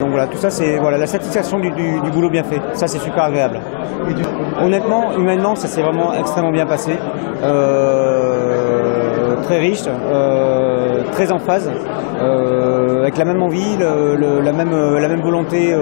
Donc voilà, tout ça, c'est voilà, la satisfaction du, boulot bien fait. Ça, c'est super agréable. Honnêtement, humainement, ça s'est vraiment extrêmement bien passé. Euh, très riche, euh, très en phase, euh, avec la même envie, la, même, la même volonté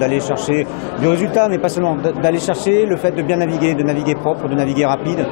d'aller chercher du résultat, mais pas seulement, d'aller chercher le fait de bien naviguer, de naviguer propre, de naviguer rapide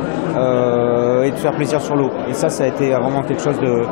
et de faire plaisir sur l'eau. Et ça, ça a été vraiment quelque chose de,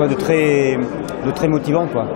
de, de très, de très motivant. Quoi.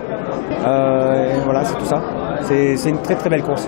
Euh, voilà, c'est tout ça. C'est une très très belle course.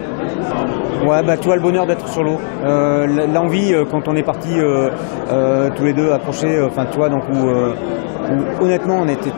Ouais, bah, tu le bonheur d'être sur l'eau. Euh, L'envie, euh, quand on est euh, tous les deux approchés, enfin, tu vois, donc où, honnêtement, on, était,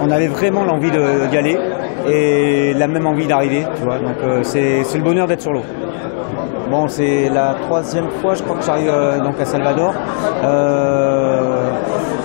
on- avait vraiment l'envie d'y aller et la même envie d'arriver, tu vois. Donc, c'est le bonheur d'être sur l'eau. Bon, c'est la troisième fois, je crois que j'arrive à Salvador.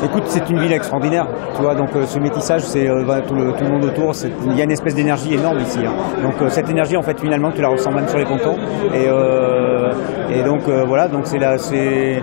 Écoute, c'est une ville extraordinaire, tu vois. Donc, euh, ce métissage, c'est euh, tout, le, monde autour. Il y a une espèce d'énergie énorme ici. hein. Donc, euh, cette énergie, en fait, finalement, tu la ressens même sur les pontons. Et, donc, voilà. Donc, c'est c'est.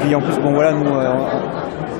Puis en plus, bon, voilà, nous.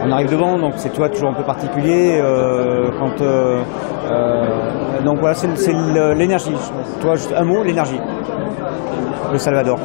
on arrive devant, donc c'est tu vois, toujours un peu particulier. donc voilà, c'est l'énergie. Tu vois, juste un mot, l'énergie. Le Salvador.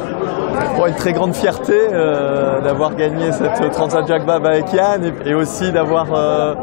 Bon, une très grande fierté euh, d'avoir gagné cette Transat Jacques Vabre avec Yann et, aussi d'avoir euh,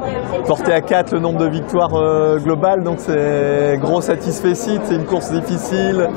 porté à 4 le nombre de victoires euh, globales. Donc c'est gros satisfait C'est une course difficile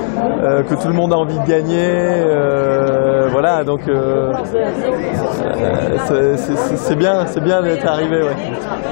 que tout le monde a envie de gagner. Euh, voilà, donc euh, c'est- bien, c'est bien d'être arrivé. Ouais.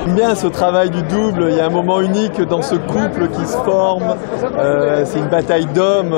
J'aime bien ce travail du double. Il y a un moment unique dans ce couple qui se forme. Euh, c'est une bataille d'hommes,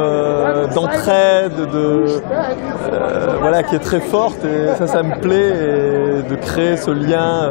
d'entraide, de voilà, qui est très forte et ça, ça me plaît et de créer ce lien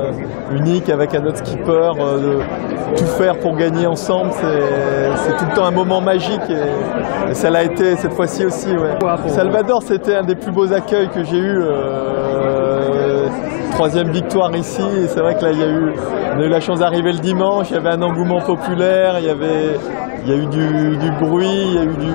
unique avec un autre skipper, de tout faire pour gagner ensemble, c'est c'est tout le temps un moment magique et, et ça l'a été cette fois-ci aussi. Ouais. Salvador, c'était un des plus beaux accueils que j'ai eu. euh, troisième victoire ici c'est vrai que là il y a eu, on a eu la chance d'arriver le dimanche, il y avait un engouement populaire, il y avait, il y a eu du, bruit, il y a eu du,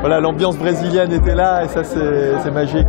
voilà, l'ambiance brésilienne était là et ça c'est magique.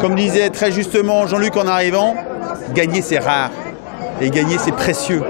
Comme disait très justement Jean-Luc en arrivant, gagner c'est rare et gagner c'est précieux.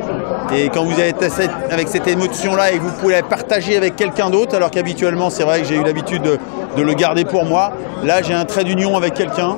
Et quand vous êtes avec cette émotion-là et que vous pouvez la partager avec quelqu'un d'autre, alors qu'habituellement c'est vrai que j'ai eu l'habitude de, le garder pour moi, là j'ai un trait d'union avec quelqu'un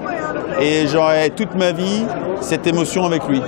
et j'aurai toute ma vie cette émotion avec lui.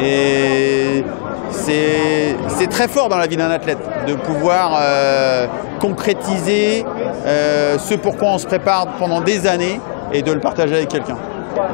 Et c'est c'est très fort dans la vie d'un athlète de pouvoir euh, concrétiser euh, ce pourquoi on se prépare pendant des années et de le partager avec quelqu'un.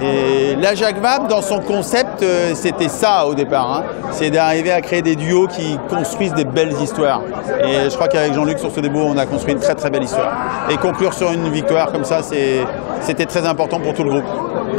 Et la Jacques Vabre, dans son concept, euh, c'était ça au départ. hein. C'est d'arriver à créer des duos qui construisent des belles histoires. Et je crois qu'avec Jean-Luc sur ce débo, on a construit une très très belle histoire. Et conclure sur une victoire comme ça, c'était très important pour tout le groupe.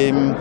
Et, hum,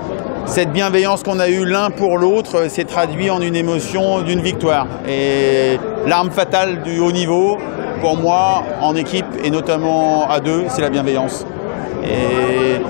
cette bienveillance qu'on a eue l'un pour l'autre euh, s'est traduit en une émotion d'une victoire. Et l'arme fatale du haut niveau, pour moi, en équipe et notamment à deux, c'est la bienveillance. Et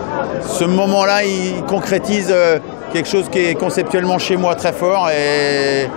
ce moment-là, il concrétise euh, quelque chose qui est conceptuellement chez moi très fort et,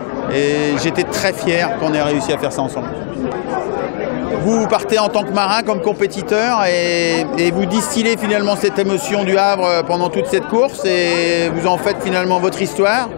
j'étais très fier qu'on ait réussi à faire ça ensemble. Vous partez en tant que marin, comme compétiteur, et, vous distillez finalement cette émotion du Havre pendant toute cette course, et vous en faites finalement votre histoire.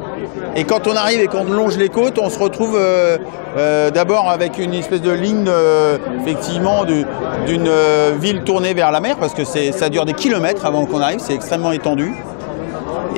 Et quand on arrive et qu'on longe les côtes, on se retrouve euh, euh, d'abord avec une espèce de ligne, euh, effectivement, du- d'une ville tournée vers la mer, parce que ça dure des kilomètres avant qu'on arrive, c'est extrêmement étendu.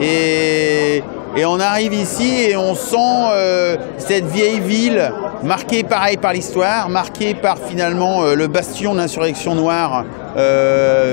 Et, on arrive ici et on sent cette vieille ville marquée pareil par l'histoire, marquée par finalement le bastion de l'insurrection noire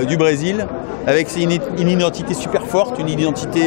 du Brésil, avec une, identité super forte, une identité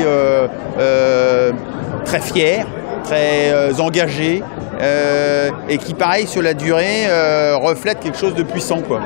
très fière, très euh, engagée, euh, et qui pareil sur la durée euh, reflète quelque chose de puissant. Quoi.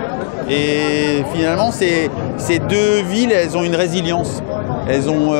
Et finalement, ces, ces deux villes, elles ont une résilience. Elles ont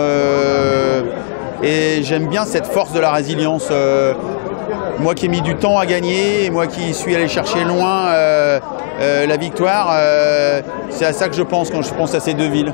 et j'aime bien cette force de la résilience. moi qui ai mis du temps à gagner, et moi qui suis allé chercher loin la victoire, c'est à ça que je pense quand je pense à ces deux villes.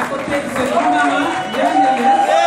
À côté de ce grand Yann Yagues.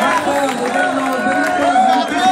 Vainqueur également 2015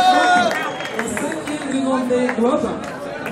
au cinquième du Grand Globe.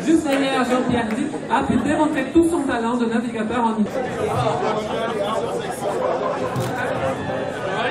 juste derrière Jean-Pierre Dick, a pu démontrer tout son talent de navigateur en Italie.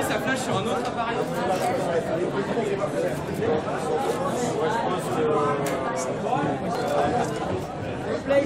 ça flash sur un autre appareil.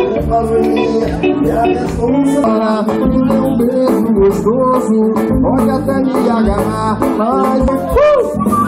culpa minha a responsa é um beijo gostoso Pode até me agarrar, mas... Uh!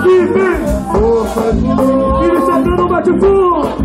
Que vem? Força de Ele só dando um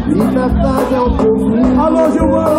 E na tarde é um pouquinho Alô, Gilmar!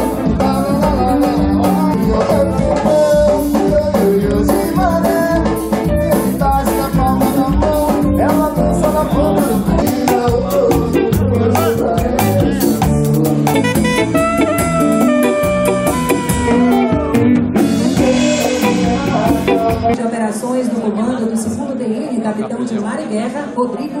Do segundo DN, capitão de mar e guerra, Rodrigo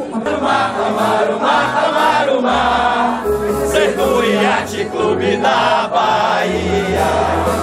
Certo Iate Clube da Bahia.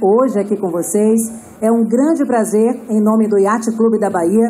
Hoje aqui com vocês. É um grande prazer, em nome do Yacht Clube da Bahia.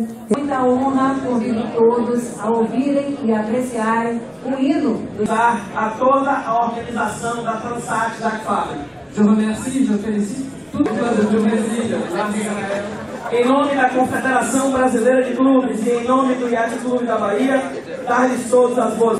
Muita honra, convido todos a ouvirem e apreciarem o hino do a toda a organização da Transat Jacques Fabre. Je remercie, je félicite toute de Israel. Em nome da Confederação Brasileira de Clubes e em nome do Yacht Clube da Bahia, dar-lhes todas as boas.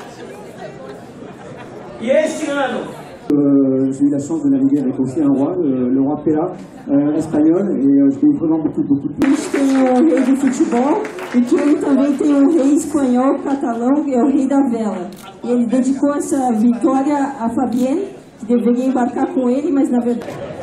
E este ano, Euh, j'ai eu la chance de naviguer avec aussi un roi, le, le roi Pela, euh, espagnol, et euh, je vraiment beaucoup, beaucoup de gente tem o rei do futebol e que ele também tem um rei espanhol catalão, que é o rei da vela. E ele dedicou essa vitória a Fabienne, que deveria embarcar com ele, mas na verdade.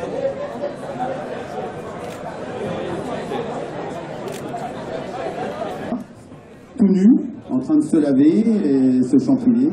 tout nu, en train de se laver et se champiler.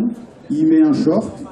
Il met un short,